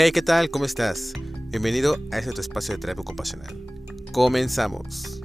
Hey, ¿qué tal? ¿Cómo estás? Bienvenido a este tu espacio de terapia ocupacional. Comenzamos.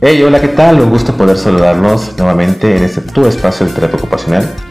Hey, hola, ¿qué tal? Un gusto poder saludarnos nuevamente en este tu espacio de terapia ocupacional.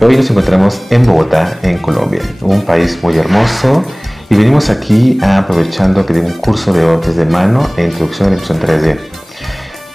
Hoy nos encontramos en Bogotá, en Colombia, un país muy hermoso y venimos aquí aprovechando que tengo un curso de órdenes de mano e introducción a la impresión 3D.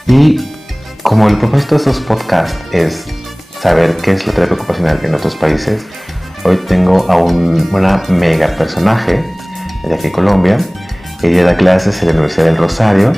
Y como el propósito de estos podcasts es saber qué es la terapia ocupacional en otros países, hoy tengo a una mega personaje de aquí Colombia. Ella da clases en la Universidad del Rosario.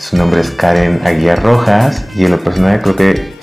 Su nombre es Karen Aguiar Rojas y en lo personal creo que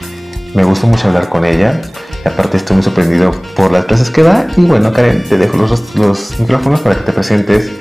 me gusta mucho hablar con ella aparte estoy muy sorprendido por las clases que da. Y bueno, Karen, te dejo los, los micrófonos para que te presentes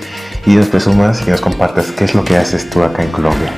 y nos presumas y nos compartas qué es lo que haces tú acá en Colombia.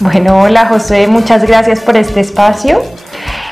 Bueno, hola José, muchas gracias por este espacio.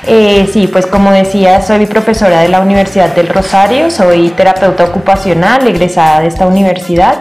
Eh, sí, pues como decía, soy profesora de la Universidad del Rosario, soy terapeuta ocupacional, egresada de esta universidad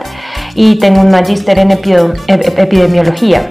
y tengo un magíster en epidemiología.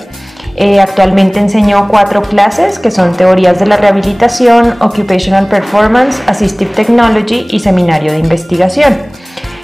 Eh, actualmente enseño cuatro clases que son teorías de la rehabilitación, occupational performance, assistive technology y seminario de investigación.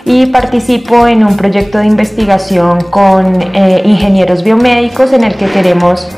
Y participo en un proyecto de investigación con eh, ingenieros biomédicos en el que queremos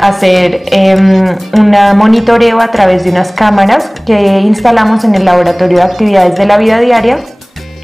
hacer em, un monitoreo a través de unas cámaras que instalamos en el laboratorio de actividades de la vida diaria.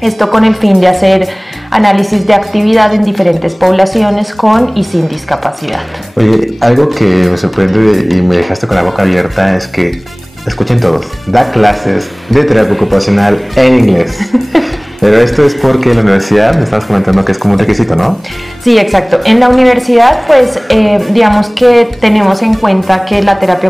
Esto con el fin de hacer análisis de actividad en diferentes poblaciones con y sin discapacidad. Oye, algo que me sorprende y me dejaste con la boca abierta es que, escuchen todos, da clases de terapia ocupacional en inglés. Pero esto es porque en la universidad me estabas comentando que es como un requisito, ¿no? Sí, exacto. En la universidad, pues, eh, digamos que tenemos en cuenta que la terapia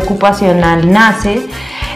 ocupacional nace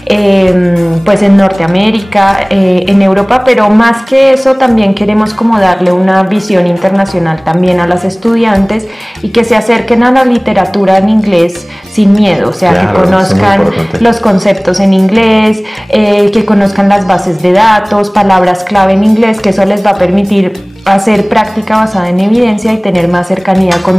Em, pues en Norteamérica, eh, en Europa, pero más que eso también queremos como darle una visión internacional también a las estudiantes y que se acerquen a la literatura en inglés sin miedo, o sea, que conozcan los conceptos en inglés, eh, que conozcan las bases de datos, palabras clave en inglés, que eso les va a permitir hacer práctica basada en evidencia y tener más cercanía con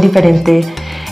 diferente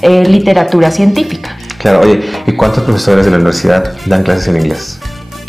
eh, literatura científica. Claro, oye, ¿y cuántos profesores de la universidad dan clases en inglés?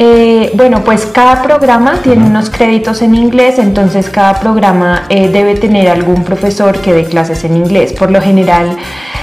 Eh, bueno, pues cada programa tiene unos créditos en inglés, entonces cada programa eh, debe tener algún profesor que dé clases en inglés. Por lo general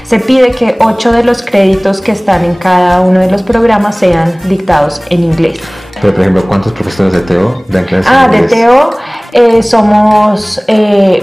se pide que ocho de los créditos que están en cada uno de los programas sean dictados en inglés. Pero, por ejemplo, ¿cuántos profesores de TEO dan clases ah, en inglés? Ah, de TEO eh, somos,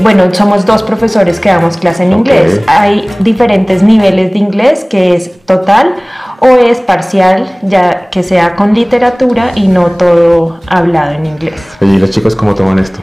bueno, somos dos profesores que damos clase en inglés. Hay diferentes niveles de inglés, que es total o es parcial, ya que sea con literatura y no todo hablado en inglés. ¿Y los chicos cómo toman esto?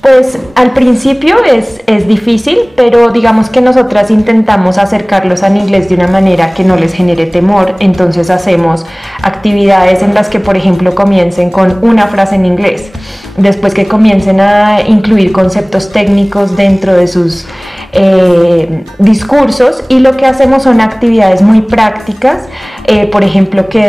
Pues al principio es, es, difícil, pero digamos que nosotras intentamos acercarlos al inglés de una manera que no les genere temor, entonces hacemos actividades en las que, por ejemplo, comiencen con una frase en inglés, después que comiencen a incluir conceptos técnicos dentro de sus eh, discursos y lo que hacemos son actividades muy prácticas, eh, por ejemplo, que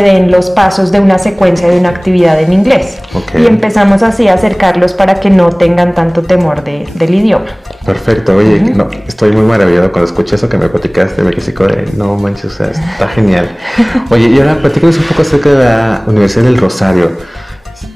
den los pasos de una secuencia de una actividad en inglés. Y empezamos así a acercarlos para que no tengan tanto temor del idioma. Perfecto, oye, no, estoy muy maravillado cuando escuché eso que me platicaste, me quedé de, no manches, o sea, está genial. Oye, y ahora platícanos un poco acerca de la Universidad del Rosario.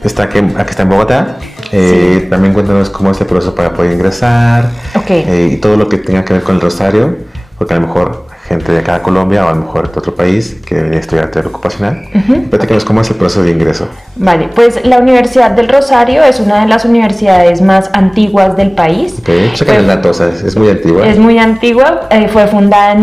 Está aquí, aquí está en Bogotá. Eh, también cuéntanos cómo es el proceso para poder ingresar eh, y todo lo que tenga que ver con el rosario, porque a lo mejor gente de cada Colombia o a lo mejor de otro país que debería estudiar terapia ocupacional. Uh cómo es el proceso de ingreso. Vale, pues la Universidad del Rosario es una de las universidades más antiguas del país. Ok, chequen el dato, o sea, es muy antigua. Es muy antigua, eh, fue fundada en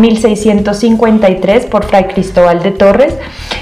1653 por Fray Cristóbal de Torres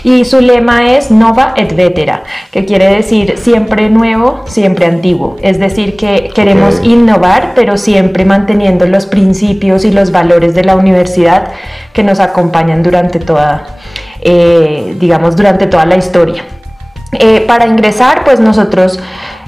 y su lema es Nova et Vetera, que quiere decir siempre nuevo, siempre antiguo. Es decir, que queremos innovar, pero siempre manteniendo los principios y los valores de la universidad que nos acompañan durante toda, eh, digamos, durante toda la historia. Eh, para ingresar, pues nosotros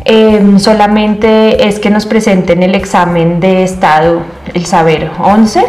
em, solamente es que nos presenten el examen de estado el saber 11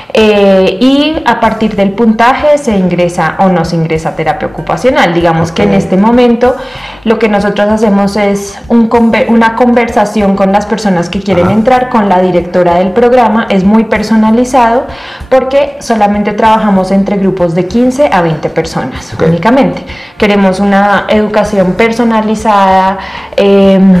eh, y a partir del puntaje se ingresa o no se ingresa a terapia ocupacional. Digamos que en este momento lo que nosotros hacemos es un una conversación con las personas que quieren entrar, con la directora del programa, es muy personalizado porque solamente trabajamos entre grupos de 15 a 20 personas únicamente. Queremos una educación personalizada em,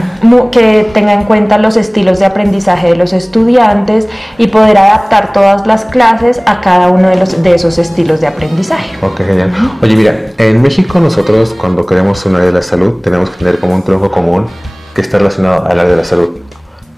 que tenga en cuenta los estilos de aprendizaje de los estudiantes y poder adaptar todas las clases a cada uno de, los, de esos estilos de aprendizaje. Ok, genial. Oye, mira, en México nosotros cuando queremos un área de la salud tenemos que tener como un tronco común que está relacionado al área de la salud.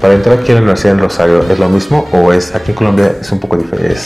Para entrar aquí a la Universidad del Rosario, ¿es lo mismo o es aquí en Colombia es un poco diferente?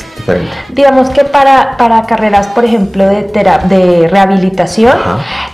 Digamos que para, para carreras, por ejemplo, de, de rehabilitación,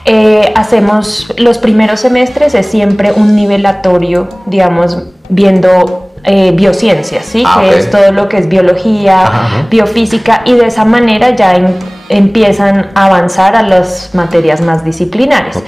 eh, hacemos los primeros semestres, es siempre un nivelatorio, digamos, viendo eh, biociencias, ¿sí? Ah, que es todo lo que es biología, biofísica, y de esa manera ya en, empiezan a avanzar a las materias más disciplinares.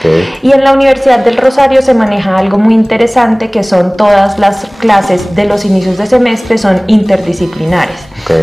Y en la Universidad del Rosario se maneja algo muy interesante que son todas las clases de los inicios de semestre son interdisciplinares.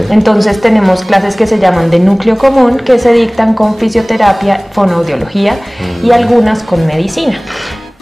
Entonces tenemos clases que se llaman de núcleo común que se dictan con fisioterapia, fonoaudiología y mm. algunas con medicina.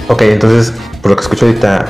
Ok, entonces por lo que escucho ahorita,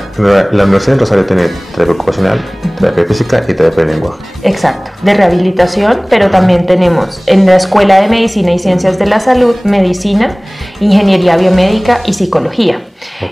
la Universidad de Rosario tiene terapia ocupacional, terapia física y terapia de lenguaje. Exacto, de rehabilitación, pero también tenemos en la Escuela de Medicina y Ciencias de la Salud, medicina, ingeniería biomédica y psicología.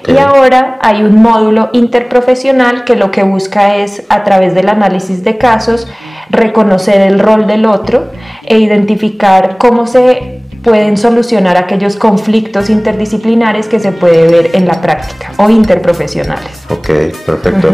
Y ahora hay un módulo interprofesional que lo que busca es, a través del análisis de casos, reconocer el rol del otro e identificar cómo se pueden solucionar aquellos conflictos interdisciplinares que se puede ver en la práctica o interprofesionales. Ok, perfecto.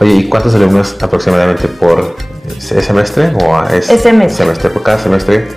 Oye, ¿y cuántos alumnos aproximadamente por semestre o es semestre? por cada semestre.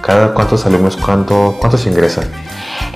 ¿Cada cuántos alumnos, cuánto, cuántos ingresan?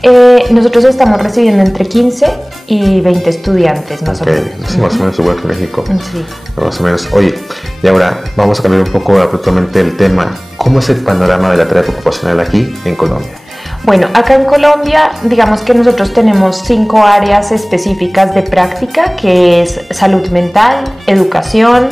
Eh, nosotros estamos recibiendo entre 15 y 20 estudiantes, más o menos. más o menos igual que México. Sí. Más o menos. Oye, y ahora vamos a cambiar un poco abruptamente el tema. ¿Cómo es el panorama de la terapia ocupacional aquí en Colombia? Bueno, acá en Colombia, digamos que nosotros tenemos cinco áreas específicas de práctica, que es salud mental, educación,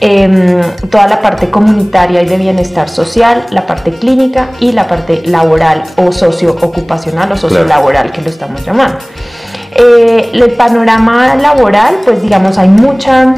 em, toda la parte comunitaria y de bienestar social, la parte clínica y la parte laboral o socio-ocupacional o socio-laboral, que lo estamos llamando. Eh, el panorama laboral, pues digamos, hay mucha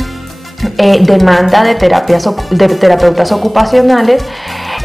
eh, demanda de, terapias, de terapeutas ocupacionales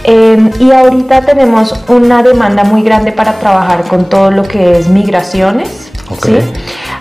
Em, y ahorita tenemos una demanda muy grande para trabajar con todo lo que es migraciones,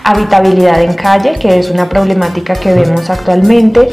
habitabilidad en calle, que es una problemática que vemos actualmente,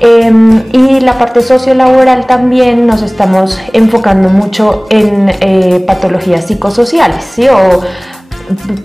em, y la parte sociolaboral también nos estamos enfocando mucho en eh, patologías psicosociales, ¿sí? o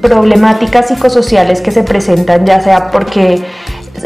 problemáticas psicosociales que se presentan ya sea porque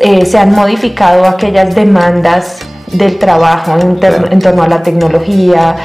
eh, se han modificado aquellas demandas del trabajo en, torno a la tecnología,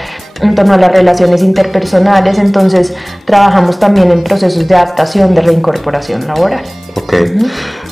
en torno a las relaciones interpersonales, entonces trabajamos también en procesos de adaptación, de reincorporación laboral. Ok.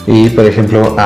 Y por ejemplo,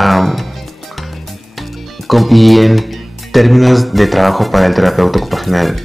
y en términos de trabajo para el terapeuta ocupacional,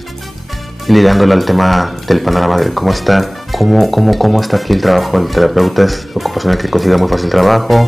ligándolo al tema del panorama de cómo está, cómo, cómo, cómo está aquí el trabajo del terapeuta ocupacional que consiga muy fácil trabajo,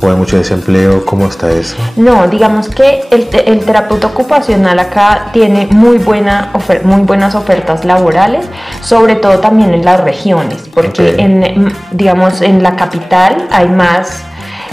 o hay mucho desempleo? ¿Cómo está eso? No, digamos que el, el terapeuta ocupacional acá tiene muy, buena muy buenas ofertas laborales, sobre todo también en las regiones, porque en, digamos, en la capital hay más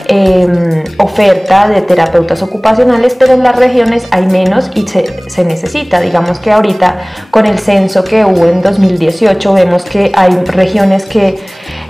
Em, oferta de terapeutas ocupacionales, pero en las regiones hay menos y se, necesita. Digamos que ahorita con el censo que hubo en 2018 vemos que hay regiones que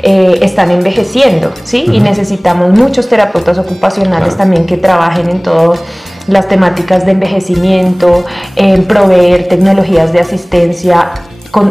eh, están envejeciendo, ¿sí? Y necesitamos muchos terapeutas ocupacionales también que trabajen en todas las temáticas de envejecimiento, en proveer tecnologías de asistencia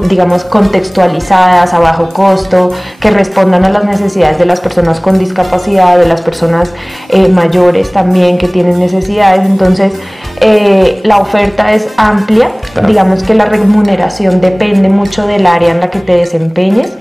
digamos, contextualizadas, a bajo costo, que respondan a las necesidades de las personas con discapacidad, de las personas eh, mayores también que tienen necesidades. Entonces, eh, la oferta es amplia, digamos que la remuneración depende mucho del área en la que te desempeñes.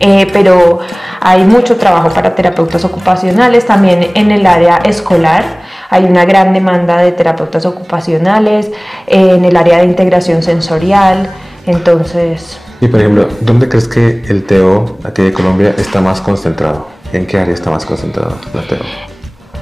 Eh, pero hay mucho trabajo para terapeutas ocupacionales, también en el área escolar hay una gran demanda de terapeutas ocupacionales, en el área de integración sensorial, entonces... Y por ejemplo, ¿dónde crees que el TEO aquí de Colombia está más concentrado? ¿En qué área está más concentrado la TEO?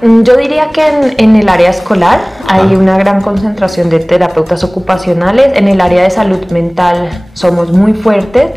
Mm, yo diría que en, el área escolar hay una gran concentración de terapeutas ocupacionales. En el área de salud mental somos muy fuertes.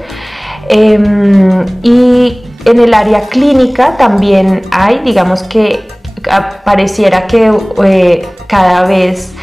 Em, y en el área clínica también hay, digamos que pareciera que eh, cada vez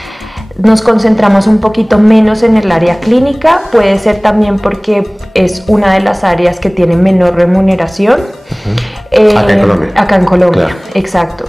nos concentramos un poquito menos en el área clínica, puede ser también porque es una de las áreas que tiene menor remuneración. Eh, acá en Colombia. Acá en Colombia, exacto.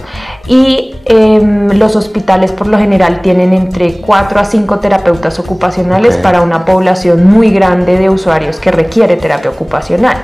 Y em, los hospitales por lo general tienen entre 4 a 5 terapeutas ocupacionales para una población muy grande de usuarios que requiere terapia ocupacional.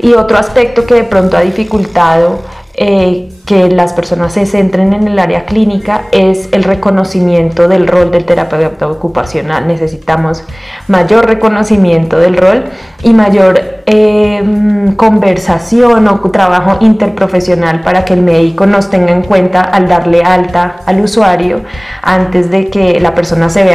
Y otro aspecto que de pronto ha dificultado eh, que las personas se centren en el área clínica es el reconocimiento del rol del terapeuta ocupacional. Necesitamos mayor reconocimiento del rol y mayor em, conversación o trabajo interprofesional para que el médico nos tenga en cuenta al darle alta al usuario antes de que la persona se vea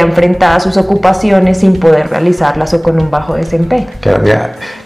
enfrentada a sus ocupaciones sin poder realizarlas o con un bajo desempeño. Claro,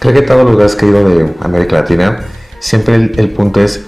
creo que todos los lugares que he ido de América Latina, siempre el punto es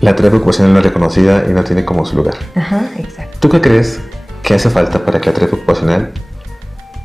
la terapia ocupacional no es reconocida y no tiene como su lugar. Ajá, exacto. ¿Tú qué crees que hace falta para que la terapia ocupacional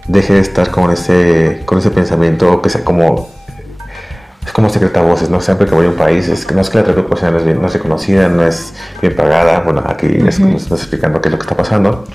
deje de estar con ese, con ese pensamiento que sea como es como secreta voces, ¿no? Siempre que voy a un país, es que no es que la terapia ocupacional no es, no es reconocida, no es bien pagada, bueno, aquí nos estás explicando qué es lo que está pasando,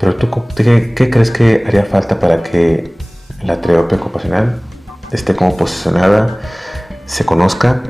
pero tú, ¿qué, ¿qué, crees que haría falta para que la terapia ocupacional esté como posicionada se conozca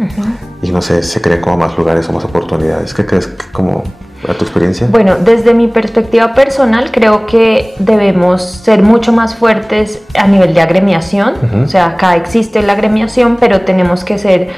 y no sé, se creen como más lugares o más oportunidades. ¿Qué crees como a tu experiencia? Bueno, desde mi perspectiva personal creo que debemos ser mucho más fuertes a nivel de agremiación. O sea, acá existe la agremiación, pero tenemos que ser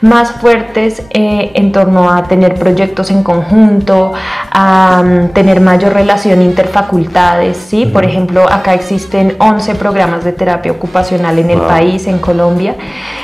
más fuertes eh, en torno a tener proyectos en conjunto, a mm, tener mayor relación interfacultades, ¿sí? Por ejemplo, acá existen 11 programas de terapia ocupacional en el país, en Colombia,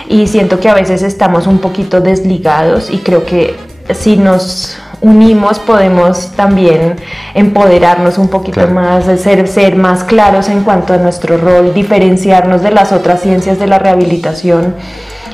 y siento que a veces estamos un poquito desligados y creo que si nos unimos podemos también empoderarnos un poquito más, ser, ser más claros en cuanto a nuestro rol, diferenciarnos de las otras ciencias de la rehabilitación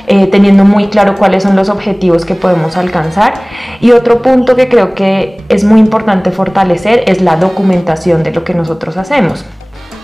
eh, teniendo muy claro cuáles son los objetivos que podemos alcanzar. Y otro punto que creo que es muy importante fortalecer es la documentación de lo que nosotros hacemos.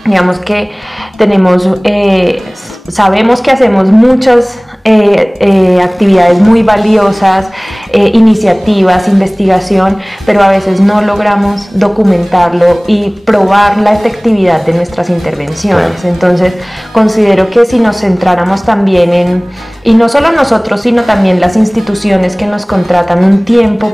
Digamos que tenemos, eh, sabemos que hacemos muchas eh, eh, actividades muy valiosas, eh, iniciativas, investigación, pero a veces no logramos documentarlo y probar la efectividad de nuestras intervenciones. Entonces, considero que si nos centráramos también en, y no solo nosotros, sino también las instituciones que nos contratan un tiempo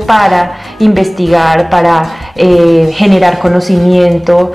para investigar, para generar conocimiento,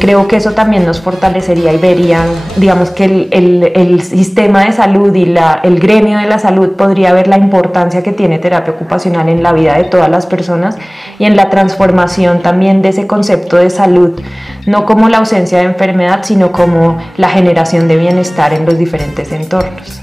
creo que eso también nos fortalecería y verían, digamos que el, el, el sistema de salud y la, el gremio de la salud podría ver la importancia que tiene terapia ocupacional en la vida de todas las personas y en la transformación también de ese concepto de salud, no como la ausencia de enfermedad, sino como la generación de bienestar en los diferentes entornos.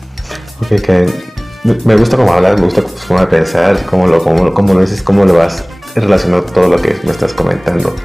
Ok, que me gusta cómo hablas, me gusta cómo pensar, cómo lo, cómo, cómo lo dices, cómo lo vas relacionando todo lo que me estás comentando.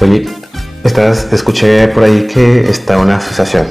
Oye, estás, escuché por ahí que está una asociación.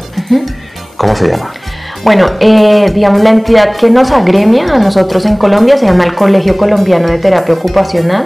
¿Cómo se llama? Bueno, eh, digamos, la entidad que nos agremia a nosotros en Colombia se llama el Colegio Colombiano de Terapia Ocupacional.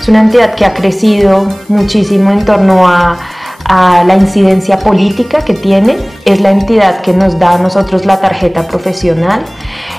Es una entidad que ha crecido muchísimo en torno a a la incidencia política que tiene. Es la entidad que nos da a nosotros la tarjeta profesional.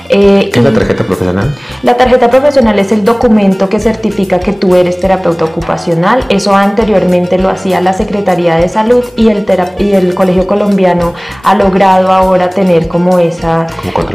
Eh, ¿Qué es la tarjeta profesional? La tarjeta profesional es el documento que certifica que tú eres terapeuta ocupacional. Eso anteriormente lo hacía la Secretaría de Salud y el, y el Colegio Colombiano ha logrado ahora tener como esa,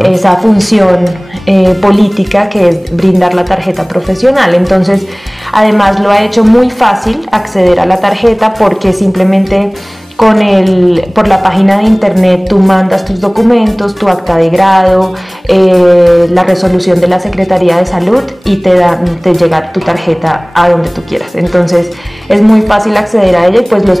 esa función eh, política que es brindar la tarjeta profesional. Entonces, además lo ha hecho muy fácil acceder a la tarjeta porque simplemente con el, por la página de internet tú mandas tus documentos, tu acta de grado, eh, la resolución de la Secretaría de Salud y te, da, te llega tu tarjeta a donde tú quieras. Entonces es muy fácil acceder a ella y pues los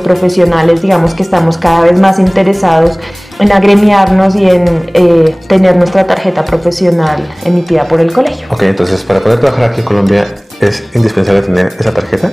profesionales digamos que estamos cada vez más interesados en agremiarnos y en eh, tener nuestra tarjeta profesional emitida por el colegio. Ok, entonces para poder trabajar aquí en Colombia es indispensable tener esa tarjeta.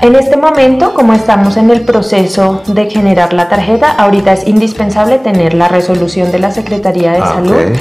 En este momento, como estamos en el proceso de generar la tarjeta, ahorita es indispensable tener la resolución de la Secretaría de ah, Salud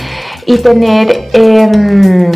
y tener... Em,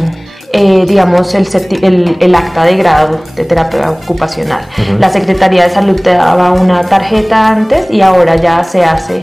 eh, digamos, el, el, acta de grado de terapia ocupacional. La Secretaría de Salud te daba una tarjeta antes y ahora ya se hace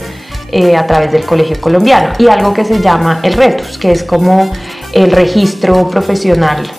eh, a través del Colegio Colombiano. Y algo que se llama el RETUS, que es como el registro profesional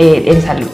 eh, en salud.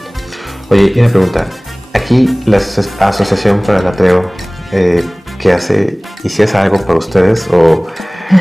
Oye, y una pregunta. Aquí la Asociación para el Atreo, ¿qué hace? ¿Y si hace algo para ustedes o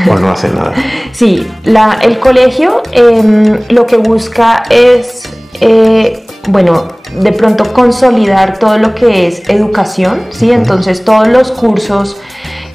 o no hace nada. Sí, la, el colegio em, lo que busca es, eh, bueno, de pronto consolidar todo lo que es educación, ¿sí? Entonces todos los cursos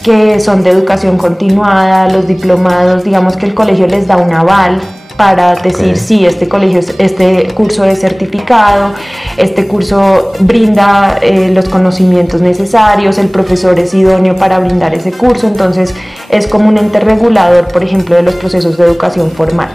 que son de educación continuada, los diplomados, digamos que el colegio les da un aval para decir si este colegio, este curso es certificado, este curso brinda eh, los conocimientos necesarios, el profesor es idóneo para brindar ese curso, entonces es como un ente regulador, por ejemplo, de los procesos de educación formal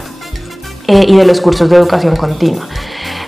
eh, y de los cursos de educación continua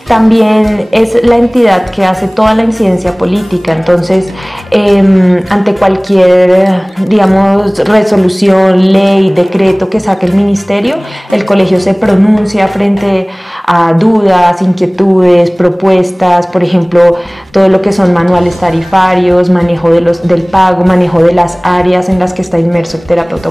también es la entidad que hace toda la incidencia política. Entonces, em, ante cualquier, digamos, resolución, ley, decreto que saque el ministerio, el colegio se pronuncia frente a dudas, inquietudes, propuestas, por ejemplo, todo lo que son manuales tarifarios, manejo de los, del pago, manejo de las áreas en las que está inmerso el terapeuta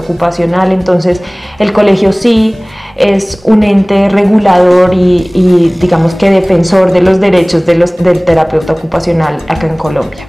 ocupacional. Entonces, el colegio sí es un ente regulador y, digamos que defensor de los derechos de los, del terapeuta ocupacional acá en Colombia.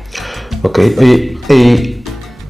Ok, oye, ¿y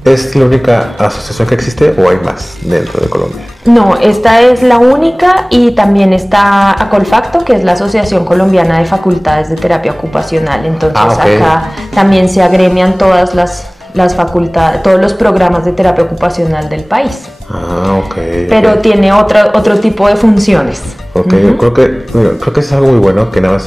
es la única asociación que existe o hay más dentro de Colombia? No, esta es la única y también está Acolfacto, que es la Asociación Colombiana de Facultades de Terapia Ocupacional. Entonces ah, acá también se agremian todas las las facultades, todos los programas de terapia ocupacional del país. Ah, ok. Pero tiene otro, otro tipo de funciones. Ok, creo, que, creo que es algo muy bueno que nada más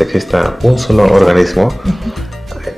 exista un solo organismo.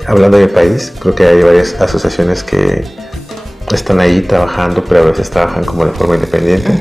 Hablando de país, creo que hay varias asociaciones que están ahí trabajando, pero a veces trabajan como de forma independiente.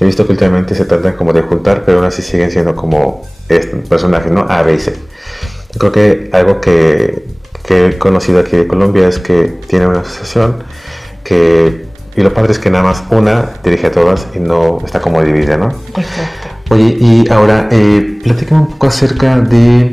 He visto que últimamente se tratan como de juntar, pero aún así siguen siendo como este, personajes, ¿no? A, C. Creo que algo que que he conocido aquí de Colombia es que tiene una asociación que, y lo padre es que nada más una dirige a todas y no está como dividida, ¿no? Exacto. Oye, y ahora, eh, platícame un poco acerca de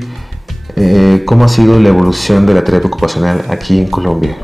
eh, cómo ha sido la evolución de la terapia ocupacional aquí en Colombia.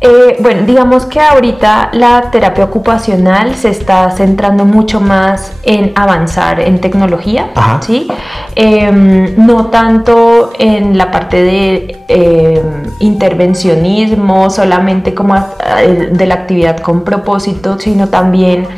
Eh, bueno, digamos que ahorita la terapia ocupacional se está centrando mucho más en avanzar en tecnología, ¿sí? Em, no tanto en la parte de em, intervencionismo, solamente como de la actividad con propósito, sino también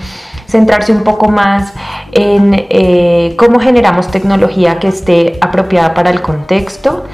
centrarse un poco más en eh, cómo generamos tecnología que esté apropiada para el contexto,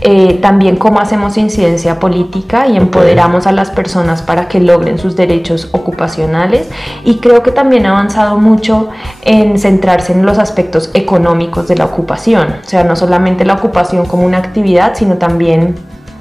eh, también cómo hacemos incidencia política y empoderamos a las personas para que logren sus derechos ocupacionales. Y creo que también ha avanzado mucho en centrarse en los aspectos económicos de la ocupación, o sea, no solamente la ocupación como una actividad, sino también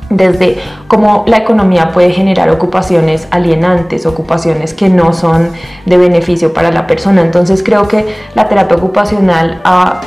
desde cómo la economía puede generar ocupaciones alienantes, ocupaciones que no son de beneficio para la persona. Entonces creo que la terapia ocupacional ha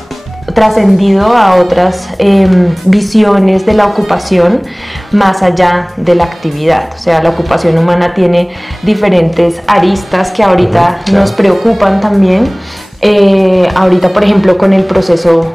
trascendido a otras em, visiones de la ocupación más allá de la actividad. O sea, la ocupación humana tiene diferentes aristas que ahorita nos preocupan también. Eh, ahorita, por ejemplo, con el proceso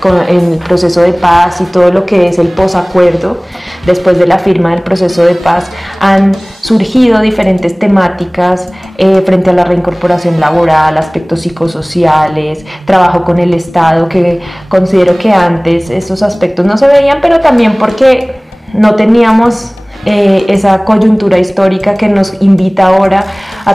con el proceso de paz y todo lo que es el posacuerdo, después de la firma del proceso de paz, han surgido diferentes temáticas eh, frente a la reincorporación laboral, aspectos psicosociales, trabajo con el Estado, que considero que antes esos aspectos no se veían, pero también porque no teníamos eh, esa coyuntura histórica que nos invita ahora a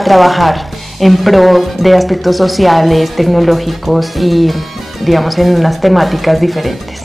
trabajar en pro de aspectos sociales, tecnológicos y digamos, en unas temáticas diferentes.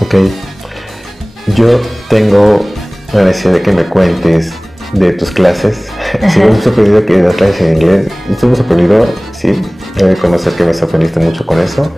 Ok. Yo tengo la necesidad de que me cuentes de tus clases. Sí, me sorprendido que das clases en inglés. Estuve sorprendido, sí. He conocer que me sorprendiste mucho con eso.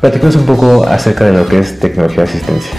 Platícanos un poco acerca de lo que es tecnología de asistencia.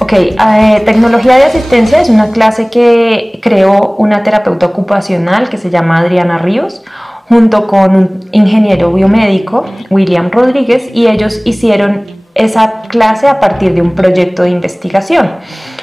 Ok, eh, tecnología de asistencia es una clase que creó una terapeuta ocupacional que se llama Adriana Ríos junto con un ingeniero biomédico, William Rodríguez, y ellos hicieron esa clase a partir de un proyecto de investigación.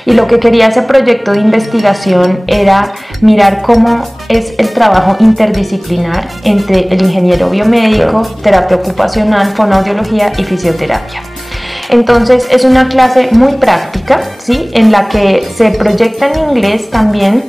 Y lo que quería ese proyecto de investigación era mirar cómo es el trabajo interdisciplinar entre el ingeniero biomédico, terapia ocupacional, fonoaudiología y fisioterapia. Entonces es una clase muy práctica, ¿sí? En la que se proyecta en inglés también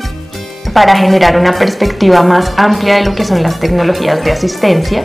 para generar una perspectiva más amplia de lo que son las tecnologías de asistencia.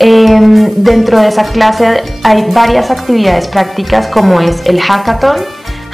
Em, dentro de esa clase hay varias actividades prácticas como es el hackathon,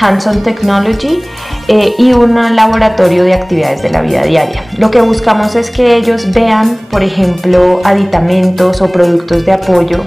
Hands-on Technology eh, y un laboratorio de actividades de la vida diaria. Lo que buscamos es que ellos vean, por ejemplo, aditamentos o productos de apoyo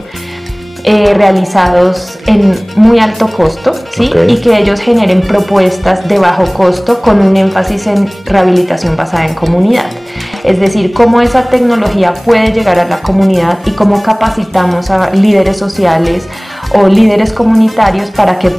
eh, realizados en muy alto costo ¿sí? y que ellos generen propuestas de bajo costo con un énfasis en rehabilitación basada en comunidad. Es decir, cómo esa tecnología puede llegar a la comunidad y cómo capacitamos a líderes sociales o líderes comunitarios para que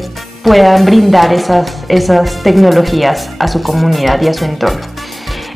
puedan brindar esas, esas tecnologías a su comunidad y a su entorno.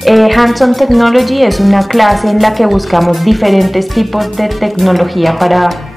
Eh, Hands-on Technology es una clase en la que buscamos diferentes tipos de tecnología para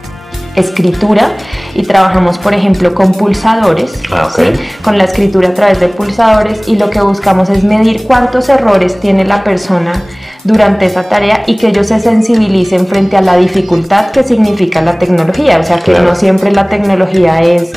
escritura y trabajamos por ejemplo con pulsadores, ah, con la escritura a través de pulsadores y lo que buscamos es medir cuántos errores tiene la persona durante esa tarea y que ellos se sensibilicen frente a la dificultad que significa la tecnología, o sea que no siempre la tecnología es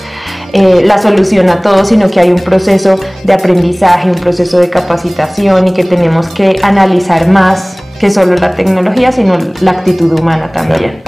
eh, la solución a todo, sino que hay un proceso de aprendizaje, un proceso de capacitación y que tenemos que analizar más que solo la tecnología, sino la actitud humana también.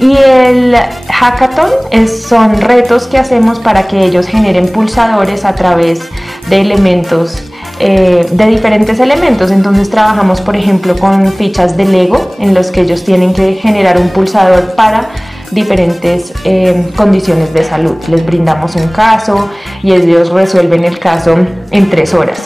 Y el hackathon es, son retos que hacemos para que ellos generen pulsadores a través de elementos, eh, de diferentes elementos. Entonces trabajamos, por ejemplo, con fichas de Lego en los que ellos tienen que generar un pulsador para diferentes eh, condiciones de salud. Les brindamos un caso y ellos resuelven el caso en tres horas.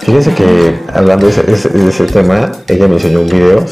Fíjense que hablando de ese, tema, ella me enseñó un video,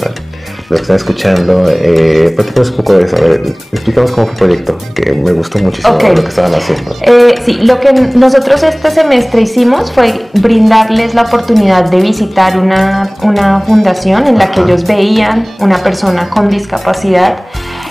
lo que están escuchando, eh, un poco de eso. A ver, explicamos cómo fue el proyecto, que me gustó muchísimo lo que estaban haciendo. Eh, sí, lo que nosotros este semestre hicimos fue brindarles la oportunidad de visitar una, una fundación en la que ellos veían una persona con discapacidad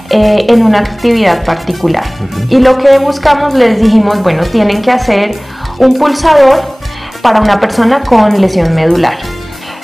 eh, en una actividad particular. Y lo que buscamos, les dijimos, bueno, tienen que hacer un pulsador para una persona con lesión medular.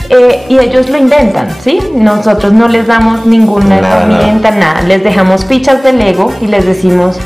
Eh, y ellos lo inventan, ¿sí? Nosotros no les damos ninguna herramienta, nada. Les dejamos fichas de Lego y les decimos,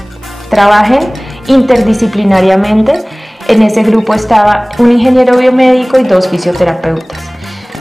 trabajen interdisciplinariamente. En ese grupo estaba un ingeniero biomédico y dos fisioterapeutas.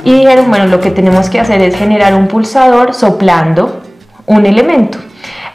Y dijeron, bueno, lo que tenemos que hacer es generar un pulsador soplando un elemento.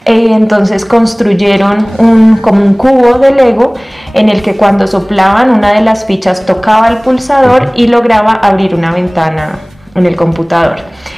Y entonces construyeron un, como un cubo de Lego en el que cuando soplaban una de las fichas tocaba el pulsador y lograba abrir una ventana en el computador.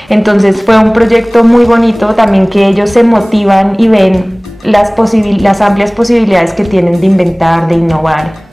Entonces fue un proyecto muy bonito también que ellos se motivan y ven las, las amplias posibilidades que tienen de inventar, de innovar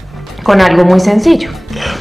con algo muy sencillo.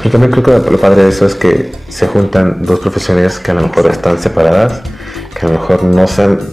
Yo también creo que lo padre de eso es que se juntan dos profesiones que a lo mejor están separadas que a lo mejor no,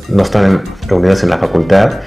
no están reunidas en la facultad,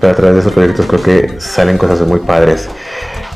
pero a través de esos proyectos creo que salen cosas muy padres.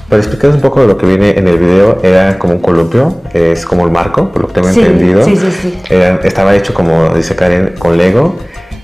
Para explicarles un poco de lo que viene en el video, era como un columpio, es como el marco, por lo que tengo entendido. Sí, sí, sí. estaba hecho, como dice Karen, con Lego,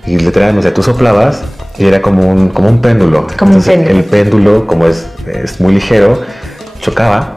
y literalmente tú soplabas y era como un, como un péndulo. Como un péndulo. El péndulo, como es, es muy ligero, chocaba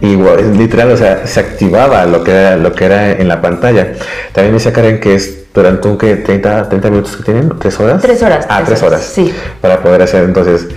y literal, o sea, se activaba lo que, era, lo que era en la pantalla. También me decía Karen que es durante un que 30, 30 minutos que tienen, ¿tres horas? Tres horas. Ah, tres, horas. Sí. Para poder hacer entonces.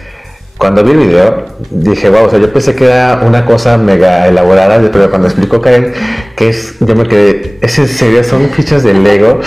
Cuando vi el video, dije, wow, o sea, yo pensé que era una cosa mega elaborada, pero cuando explicó Karen que es, yo me quedé, es en serio, son fichas de Lego.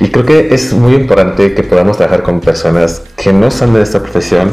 Y creo que es muy importante que podamos trabajar con personas que no son de esta profesión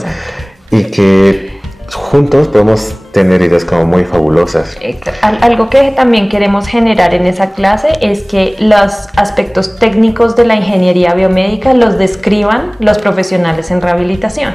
y que juntos podemos tener ideas como muy fabulosas. Algo que también queremos generar en esa clase es que los aspectos técnicos de la ingeniería biomédica los describan los profesionales en rehabilitación.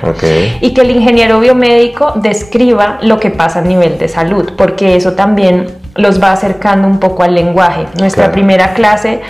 Y que el ingeniero biomédico describa lo que pasa a nivel de salud, porque eso también los va acercando un poco al lenguaje. Nuestra primera clase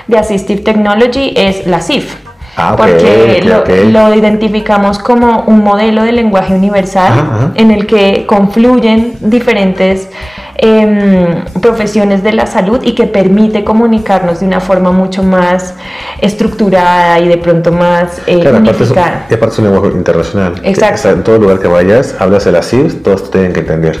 de Assistive Technology es la CIF Ah, porque lo, identificamos como un modelo de lenguaje universal en el que confluyen diferentes em, profesiones de la salud y que permite comunicarnos de una forma mucho más estructurada y de pronto más eh, claro, unificada. y aparte es un lenguaje internacional. Exacto. en todo lugar que vayas, hablas el así, todos tienen que entender.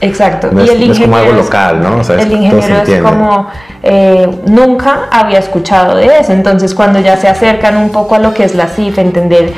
Exacto. y el es, como algo local, ¿no? el ingeniero es como eh, nunca había escuchado de eso. Entonces, cuando ya se acercan un poco a lo que es la CIF, entender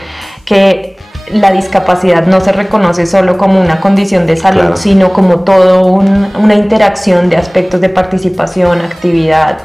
que la discapacidad no se reconoce solo como una condición de salud, Claro. sino como todo un- una interacción de aspectos de participación, actividad,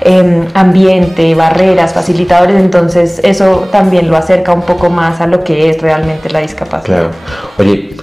em, ambiente, barreras, facilitadores. Entonces eso también lo acerca un poco más a lo que es realmente la discapacidad. Claro. Oye,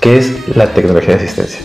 ¿qué es la tecnología de asistencia?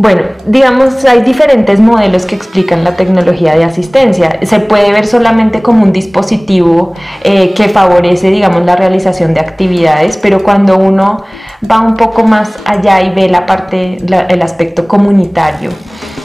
Bueno, digamos, hay diferentes modelos que explican la tecnología de asistencia. Se puede ver solamente como un dispositivo eh, que favorece, digamos, la realización de actividades, pero cuando uno va un poco más allá y ve la parte, el aspecto comunitario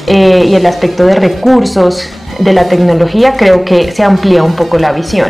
eh, y el aspecto de recursos de la tecnología, creo que se amplía un poco la visión.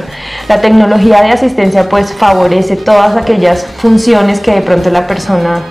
La tecnología de asistencia pues favorece todas aquellas funciones que de pronto la persona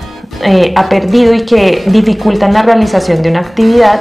eh, ha perdido y que dificultan la realización de una actividad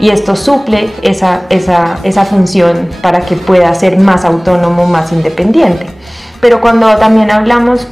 y esto suple esa, esa, esa función para que pueda ser más autónomo, más independiente. Pero cuando también hablamos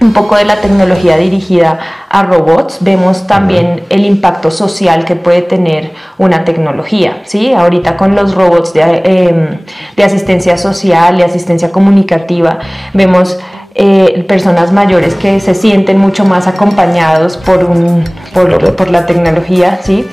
un poco de la tecnología dirigida a robots, vemos también el impacto social que puede tener una tecnología. ¿sí? Ahorita con los robots de, eh, de asistencia social y asistencia comunicativa, vemos eh, personas mayores que se sienten mucho más acompañados por, un, por, la tecnología. ¿sí?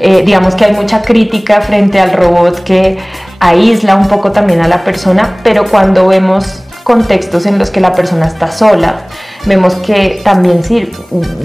Eh, digamos que hay mucha crítica frente al robot que aísla un poco también a la persona, pero cuando vemos contextos en los que la persona está sola, vemos que también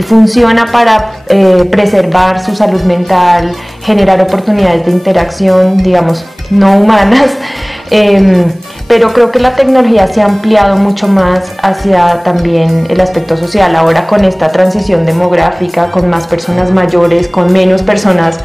funciona para eh, preservar su salud mental, generar oportunidades de interacción, digamos, no humanas. em, pero creo que la tecnología se ha ampliado mucho más hacia también el aspecto social. Ahora con esta transición demográfica, con más personas mayores, con menos personas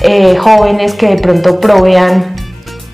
eh, jóvenes que de pronto provean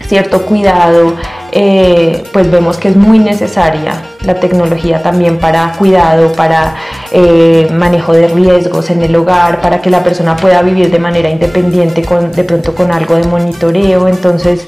cierto cuidado, eh, pues vemos que es muy necesaria la tecnología también para cuidado, para eh, manejo de riesgos en el hogar, para que la persona pueda vivir de manera independiente, con, de pronto con algo de monitoreo. Entonces,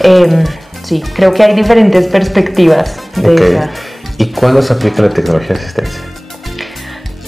eh, sí, creo que hay diferentes perspectivas de Ok. esa. ¿Y cuándo se aplica la tecnología de asistencia?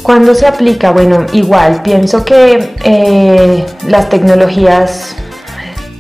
¿Cuándo se aplica? Bueno, igual, pienso que eh, las tecnologías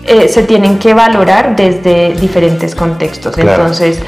eh, se tienen que valorar desde diferentes contextos. Claro. Entonces,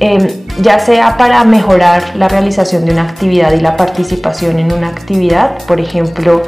eh, ya sea para mejorar la realización de una actividad y la participación en una actividad, por ejemplo,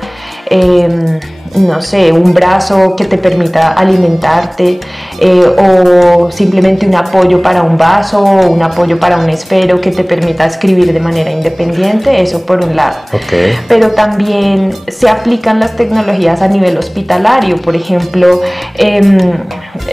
eh, no sé, un brazo que te permita alimentarte eh, o simplemente un apoyo para un vaso o un apoyo para un esfero que te permita escribir de manera independiente, eso por un lado Ok. pero también se aplican las tecnologías a nivel hospitalario. Por ejemplo, em,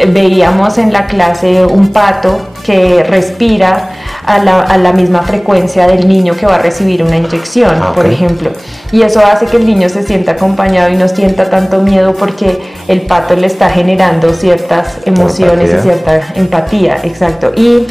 veíamos en la clase un pato que respira a la, a la misma frecuencia del niño que va a recibir una inyección, Ah, por ejemplo. Y eso hace que el niño se sienta acompañado y no sienta tanto miedo porque el pato le está generando ciertas emociones Empatía. y cierta empatía, exacto. Y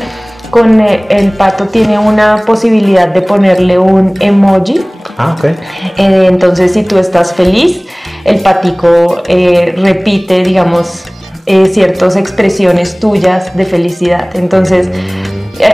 con eh, el pato tiene una posibilidad de ponerle un emoji Ah, ok. eh, entonces, si tú estás feliz, el patico eh, repite, digamos, eh, ciertas expresiones tuyas de felicidad. Entonces, eh,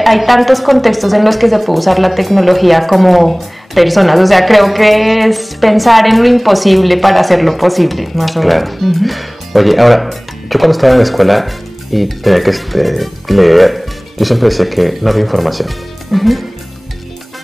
hay tantos contextos en los que se puede usar la tecnología como personas. O sea, creo que es pensar en lo imposible para hacerlo posible, más o Claro. menos. Oye, ahora, yo cuando estaba en la escuela y tenía que este, leer, yo siempre decía que no había información.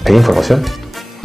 ¿Hay información?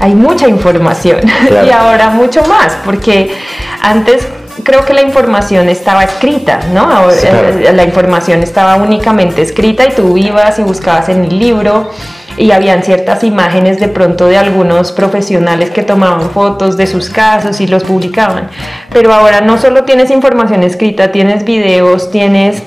hay mucha información Claro. y ahora mucho más, porque antes creo que la información estaba escrita, ¿no? Ahora, Sí, claro. eh, La información estaba únicamente escrita y tú ibas y buscabas en el libro y habían ciertas imágenes de pronto de algunos profesionales que tomaban fotos de sus casos y los publicaban. Pero ahora no solo tienes información escrita, tienes videos, tienes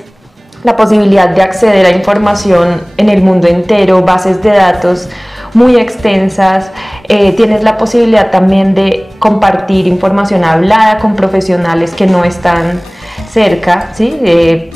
la posibilidad de acceder a información en el mundo entero, bases de datos muy extensas, eh, tienes la posibilidad también de compartir información hablada con profesionales que no están cerca, ¿sí? Eh,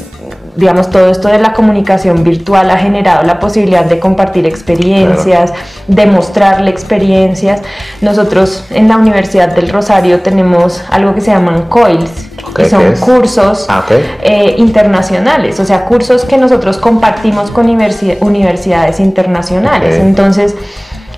digamos, todo esto de la comunicación virtual ha generado la posibilidad de compartir experiencias, de mostrarle experiencias. Nosotros en la Universidad del Rosario tenemos algo que se llaman COILS, Que ¿qué son cursos Ah, eh, internacionales, o sea, cursos que nosotros compartimos con universi- universidades internacionales. Entonces,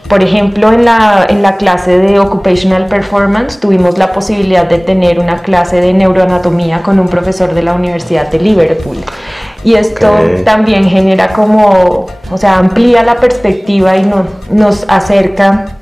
por ejemplo, en la, en la clase de Occupational Performance tuvimos la posibilidad de tener una clase de neuroanatomía con un profesor de la Universidad de Liverpool. Y esto también genera como, o sea, amplía la perspectiva y no, nos acerca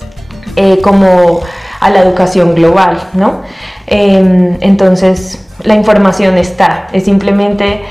eh, como a la educación global, ¿no? Em, entonces, la información está, es simplemente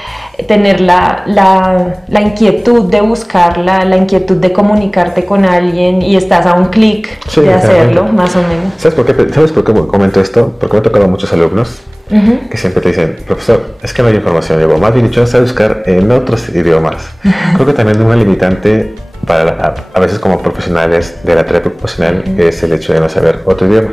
tener la, la, inquietud de buscarla, la inquietud de comunicarte con alguien y estás a un clic de hacerlo, más o menos. ¿Sabes por, qué, ¿Sabes por qué comento esto? Porque me ha tocado a muchos alumnos que siempre te dicen, profesor, es que no hay información. Yo, más bien dicho, es buscar en otros idiomas. Creo que también una limitante para a, veces como profesionales de la terapia ocupacional es el hecho de no saber otro idioma.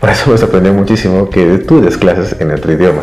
Por eso me sorprendió muchísimo que tú des clases en otro idioma.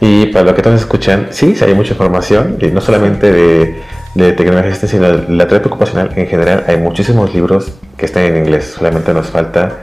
Y para lo que todos escuchan, sí, sí hay mucha información, y no solamente de, de tecnología, sino de la terapia ocupacional en general. Hay muchísimos libros que están en inglés, solamente nos falta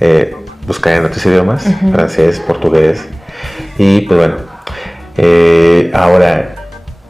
eh, buscar en otros idiomas, francés, portugués. Y pues bueno, eh, ahora,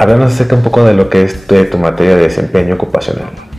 háblanos acerca un poco de lo que es tu materia de desempeño ocupacional.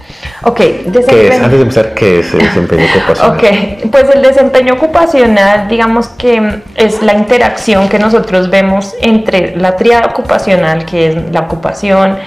Ok, desempeño. ¿Qué es? Antes de empezar, ¿qué es el desempeño ocupacional? Ok, pues el desempeño ocupacional, digamos que es la interacción que nosotros vemos entre la triada ocupacional, que es la ocupación,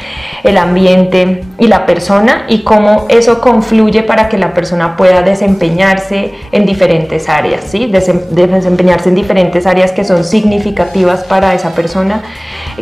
el ambiente y la persona, y cómo eso confluye para que la persona pueda desempeñarse en diferentes áreas, ¿sí? desempeñarse en diferentes áreas que son significativas para esa persona,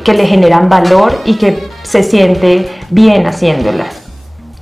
que le generan valor y que se siente bien haciéndolas.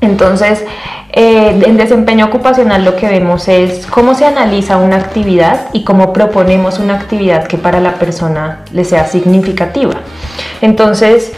Entonces, eh, en desempeño ocupacional lo que vemos es cómo se analiza una actividad y cómo proponemos una actividad que para la persona le sea significativa. Entonces,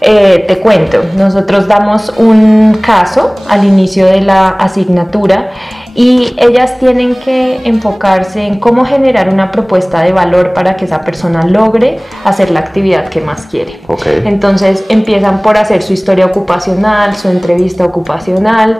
eh, te cuento, nosotros damos un caso al inicio de la asignatura y ellas tienen que enfocarse en cómo generar una propuesta de valor para que esa persona logre hacer la actividad que más quiere. Entonces empiezan por hacer su historia ocupacional, su entrevista ocupacional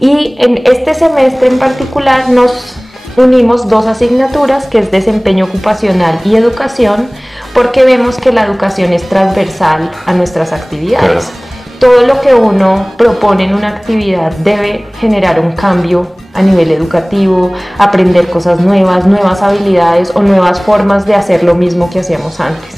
y en este semestre en particular nos unimos dos asignaturas que es desempeño ocupacional y educación porque vemos que la educación es transversal a nuestras actividades. Todo lo que uno propone en una actividad debe generar un cambio a nivel educativo, aprender cosas nuevas, nuevas habilidades o nuevas formas de hacer lo mismo que hacíamos antes.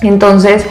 Entonces,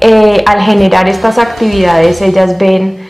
eh, al generar estas actividades, ellas ven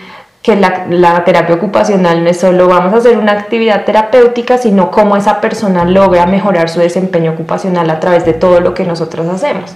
que la, terapia ocupacional no es solo vamos a hacer una actividad terapéutica, sino cómo esa persona logra mejorar su desempeño ocupacional a través de todo lo que nosotros hacemos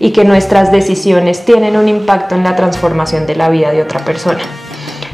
y que nuestras decisiones tienen un impacto en la transformación de la vida de otra persona.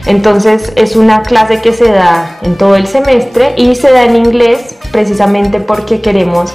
Entonces es una clase que se da en todo el semestre y se da en inglés precisamente porque queremos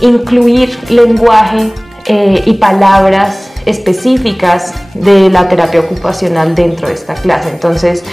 incluir lenguaje eh, y palabras específicas de la terapia ocupacional dentro de esta clase. Entonces,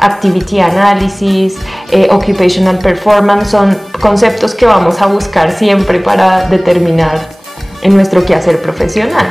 activity analysis, eh, occupational performance son conceptos que vamos a buscar siempre para determinar en nuestro quehacer profesional.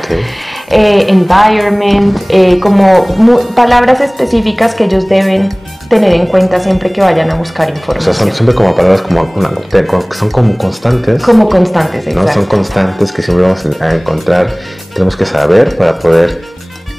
Eh, environment, eh, como palabras específicas que ellos deben tener en cuenta siempre que vayan a buscar información. O sea, son siempre como palabras como, que son como constantes. Como constantes, exacto. ¿no? Son constantes que siempre vamos a encontrar, tenemos que saber para poder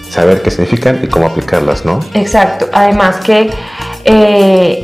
saber qué significan y cómo aplicarlas, ¿no? Exacto. Además que eh,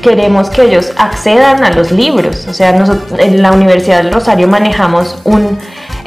queremos que ellos accedan a los libros. O sea, nosotros en la Universidad del Rosario manejamos un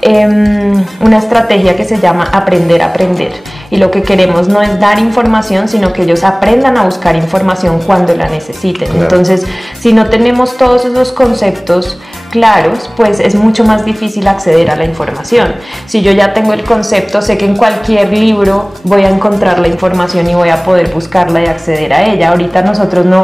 Em, una estrategia que se llama aprender a aprender. Y lo que queremos no es dar información, sino que ellos aprendan a buscar información cuando la necesiten. Entonces, si no tenemos todos esos conceptos claros, pues es mucho más difícil acceder a la información. Si yo ya tengo el concepto, sé que en cualquier libro voy a encontrar la información y voy a poder buscarla y acceder a ella. Ahorita nosotros no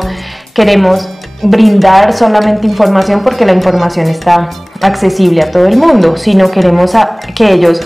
queremos brindar solamente información porque la información está accesible a todo el mundo, sino queremos que ellos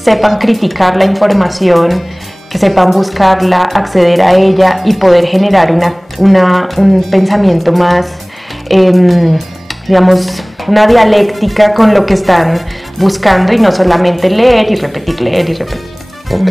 sepan criticar la información, que sepan buscarla, acceder a ella y poder generar una, un pensamiento más, em, digamos, una dialéctica con lo que están buscando y no solamente leer y repetir, leer y repetir. Ok.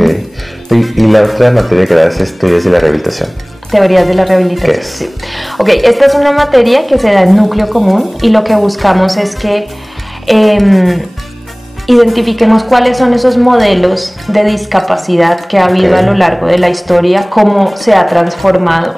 y, la otra materia que das es de la rehabilitación. Teorías de la rehabilitación. Sí. Ok, esta es una materia que se da en núcleo común y lo que buscamos es que em, identifiquemos cuáles son esos modelos de discapacidad que ha habido a lo largo de la historia, cómo se ha transformado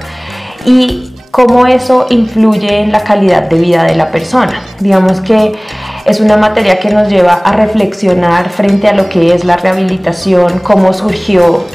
y cómo eso influye en la calidad de vida de la persona. Digamos que es una materia que nos lleva a reflexionar frente a lo que es la rehabilitación, cómo surgió,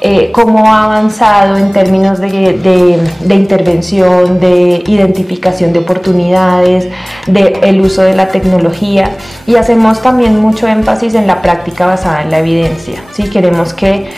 eh, cómo ha avanzado en términos de, intervención, de identificación de oportunidades, de el uso de la tecnología y hacemos también mucho énfasis en la práctica basada en la evidencia. ¿sí? Queremos que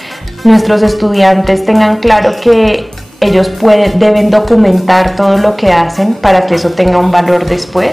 nuestros estudiantes tengan claro que ellos deben documentar todo lo que hacen para que eso tenga un valor después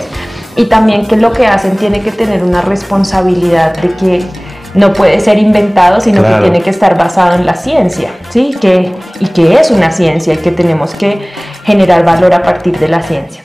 y también que lo que hacen tiene que tener una responsabilidad de que no puede ser inventado, sino que tiene que estar basado en la ciencia, ¿sí? Que, y que es una ciencia y que tenemos que generar valor a partir de la ciencia.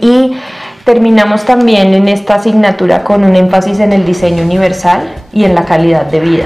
Y terminamos también en esta asignatura con un énfasis en el diseño universal y en la calidad de vida.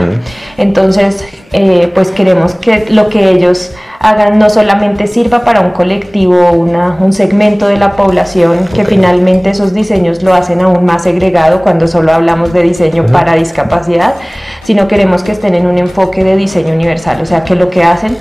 Entonces, eh, pues queremos que lo que ellos hagan no solamente sirva para un colectivo, una, un segmento de la población, que finalmente esos diseños lo hacen aún más segregado cuando solo hablamos de diseño para discapacidad, sino queremos que estén en un enfoque de diseño universal, o sea, que lo que hacen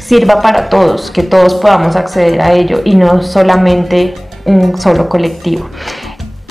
sirva para todos, que todos podamos acceder a ello y no solamente un solo colectivo.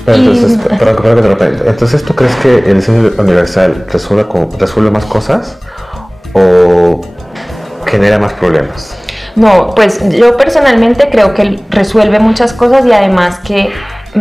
Entonces, entonces, ¿tú crees que el diseño universal resuelve, resuelve más cosas o genera más problemas? No, pues yo personalmente creo que resuelve muchas cosas y además que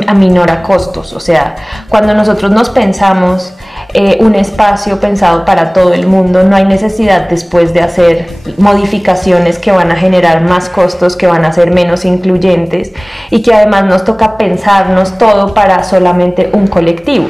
aminora costos. O sea, cuando nosotros nos pensamos eh, un espacio pensado para todo el mundo, no hay necesidad después de hacer modificaciones que van a generar más costos, que van a ser menos incluyentes y que además nos toca pensarnos todo para solamente un colectivo.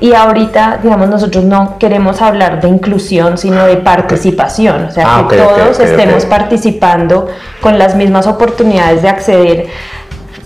Y ahorita, digamos, nosotros no queremos hablar de inclusión, sino de participación, o sea, ah, que todos estemos participando con las mismas oportunidades de acceder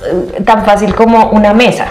eh, tan fácil como una mesa.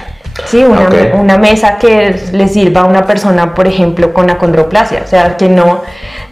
Sí, una, una, mesa que le sirva a una persona, por ejemplo, con acondroplasia, o sea, que no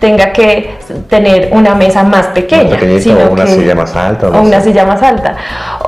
tenga que tener una mesa más pequeña, sino o una silla más alta. O, una silla más alta.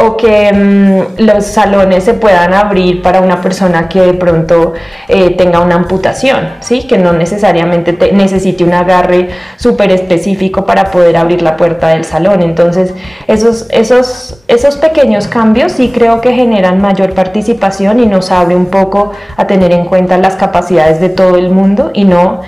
O que mm, los salones se puedan abrir para una persona que de pronto eh, tenga una amputación, ¿sí? que no necesariamente necesite un agarre súper específico para poder abrir la puerta del salón. Entonces, esos, esos, esos pequeños cambios sí creo que generan mayor participación y nos abre un poco a tener en cuenta las capacidades de todo el mundo y no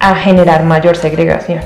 a generar mayor segregación.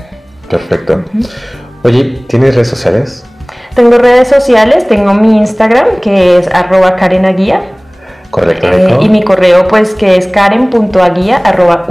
Perfecto. Oye, ¿tienes redes sociales? Tengo redes sociales, tengo mi Instagram que es arroba karenaguía. Correcto. Eh, y mi correo pues que es karen.aguía arroba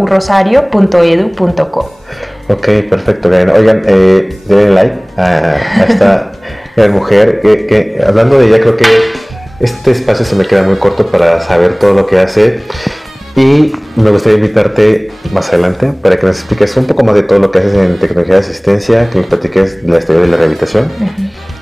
Ok, perfecto. Oigan, eh, denle like a, esta mujer que, hablando de ella creo que este espacio se me queda muy corto para saber todo lo que hace y me gustaría invitarte más adelante para que nos expliques un poco más de todo lo que haces en tecnología de asistencia, que nos platiques de la historia de la rehabilitación.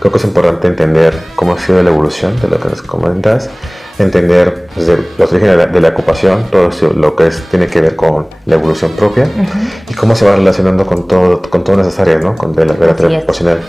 Creo que es importante entender cómo ha sido la evolución de lo que nos comentas, entender desde los orígenes de la, ocupación, todo lo que es, tiene que ver con la evolución propia y cómo se va relacionando con, todo, con todas esas áreas, ¿no? con de la, de ocupacional.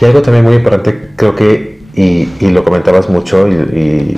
Y algo también muy importante, creo que, y, y lo comentabas mucho y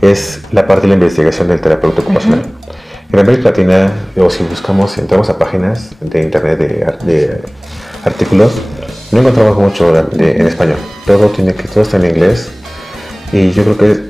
es la parte de la investigación del terapeuta ocupacional. En América Latina, o si buscamos, entramos a páginas de internet de, artículos, no encontramos mucho en español. Todo, tiene que, todo está en inglés y yo creo que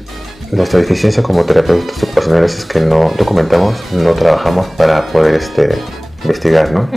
nuestra deficiencia como terapeutas ocupacionales es que no documentamos, no trabajamos para poder este, investigar, ¿no?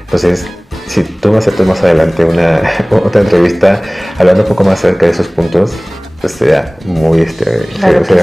Entonces, si tú me aceptas más adelante una otra entrevista hablando un poco más acerca de esos puntos, pues sería muy, este,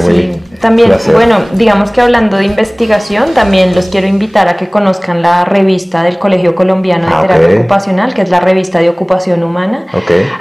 muy También, bueno, digamos que hablando de investigación, también los quiero invitar a que conozcan la revista del Colegio Colombiano de ah, Terapia Ocupacional, que es la revista de ocupación humana.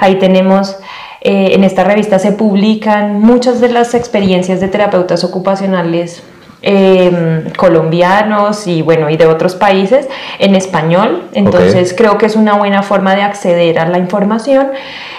Ahí tenemos, eh, en esta revista se publican muchas de las experiencias de terapeutas ocupacionales Em, colombianos y bueno y de otros países en español. Entonces creo que es una buena forma de acceder a la información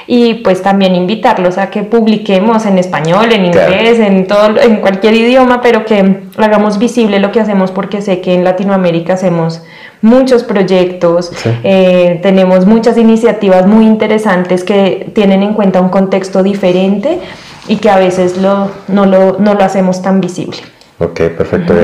y pues también invitarlos a que publiquemos en español en inglés en todo en cualquier idioma pero que hagamos visible lo que hacemos porque sé que en Latinoamérica hacemos muchos proyectos, eh, tenemos muchas iniciativas muy interesantes que tienen en cuenta un contexto diferente y que a veces lo, no, lo, no lo hacemos tan visible. Ok, perfecto.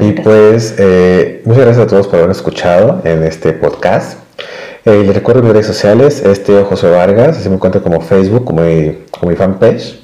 y pues, eh, muchas gracias a todos por haber escuchado en este podcast. Eh, les recuerdo mis redes sociales, este José Vargas, así me encuentro como Facebook, como mi, como mi fanpage.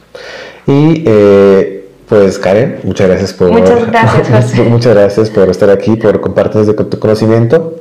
Y eh, pues Karen, muchas gracias por... Muchas gracias, José. muchas gracias por estar aquí, por compartir tu conocimiento.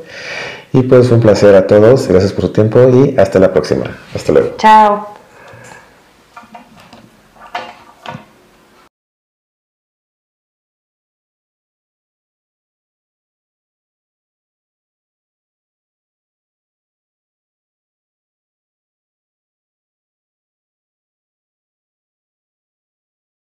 Y pues un placer a todos, gracias por su tiempo y hasta la próxima. Hasta luego. Chao.